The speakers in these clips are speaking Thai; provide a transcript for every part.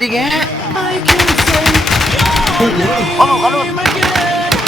อีกแกโอ้ผมก็หลุด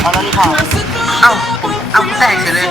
เอาแล้วรีพอร์ตเอ้าเอาแตกเฉยเลย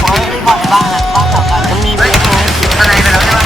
ผมก็รีพอร์ตในบ้านนะบ้านสองกันมันมีเวเฮ้ยฟเลยอะไรไปแล้วใช่ปะ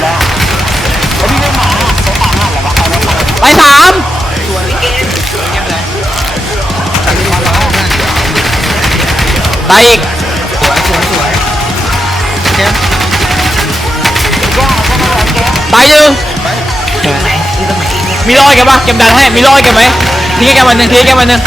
แล้วแล้วพี่ได้หมาใช้หมาหมาอะไรวะใครได้หมาไปสามสวยพี่เกมสวยเกมเลยตายอีกสวยสวยสวยเกมย่าก็ไม่ไหวแกตายหนึ่ง มีร้อยกันปะเกมดันให้ มีร้อยกันไหมทิ้งแกมันหนึ่งทิ้งแกมันหนึ่ง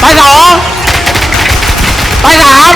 ไปสองไปสาม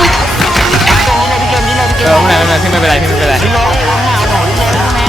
เออไม่เป็นไรไม่เป็นไรพี่ไม่เป็นไรพี่ไม่เป็นไรนี่เลยล้างหน้าหน่อยนี่เลยแม่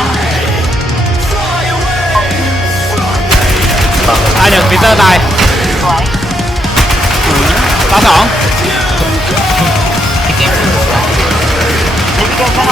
ตายหนึ่งปีเตอร์ตายสวยตาสอง ไหม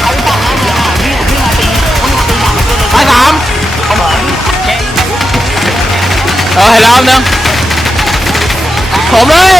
เขาสั่งให้เลยอะพี่พี่มาตีพี่มาตีหลังเลยตายสามเขาบออเห็นแล้วหนึ่งผมเลย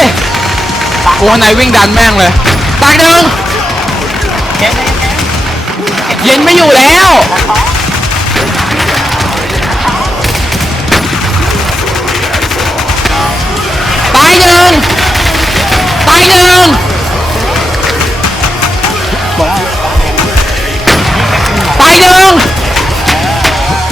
กูข้างในวิ่งดันแม่งเลยตายหนึ่งเย็นไม่อยู่แล้ว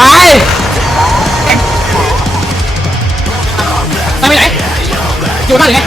ตายตายไปไหนอยู่บ้านหรือไง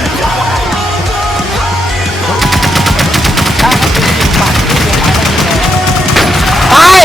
ตาย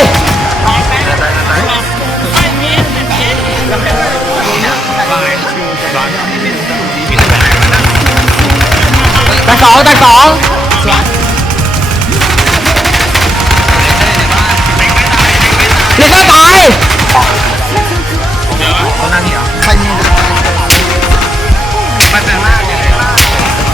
แตกสองแตกสอง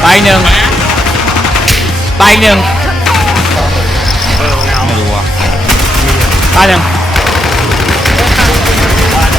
ตายหนึ่งตายหนึ่งตายหนึ่ง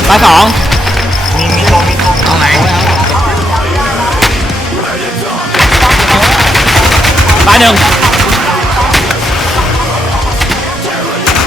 ตายสองมีมีโมมีโมเอาไหนตายหนึ่ง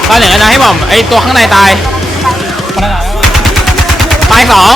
ตายหนึ่งนะให้ผมไอตัวข้างในตายตายสอง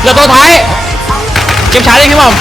เหลือตัวท้ายเก็บชาร์จได้พี่ผม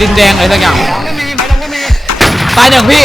ดินแดงอะไรสักอย่างก็มีไปลงก็มีตายหนึ่งพี่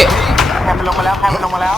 ใครมันลงมาแล้วใครมันลงมาแล้ว